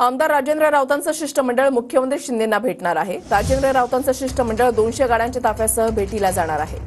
आमदार राजेंद्र राऊतांचं शिष्टमंडळ मुख्यमंत्री शिंदेंना भेटणार आहे. राजेंद्र राऊतांचं शिष्टमंडळ दोनशे गाड्यांच्या ताफ्यासह भेटीला जाणार आहे.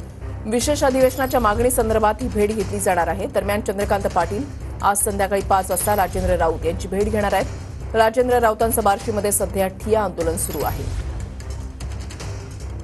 विशेष अधिवेशनाच्या मागणी संदर्भात ही भेट घेतली जाणार आहे. दरम्यान चंद्रकांत पाटील आज संध्याकाळी पाच वाजता राजेंद्र राऊत यांची भेट घेणार आहेत. राजेंद्र राऊतांचं बार्शीमध्ये सध्या ठिया आंदोलन सुरू आहे.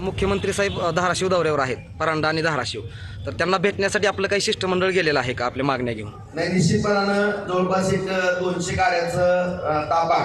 मुख्यमंत्री साहेब धाराशिव दौऱ्यावर आहेत परांडा आणि धाराशिव. तर त्यांना भेटण्यासाठी आपलं काही शिष्टमंडळ गेलेलं आहे का? आपल्या मागण्या घेऊन. नाही निश्चितपणानं जवळपास एक दोनशे कार्याचं ताबा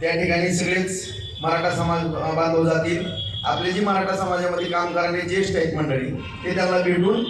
त्या ठिकाणी सगळेच मराठा समाज बांधव जातील. आपले जी मराठा समाजामध्ये काम करणारे ज्येष्ठ आहेत मंडळी ते त्यांना भेटून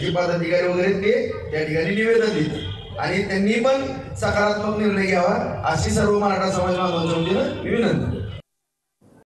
जे पदाधिकारी वगैरे ते त्या ठिकाणी निवेदन देतील. आणि त्यांनी पण सकारात्मक निर्णय घ्यावा अशी सर्व मराठा समाज बांधवांच्या वतीनं विनंती.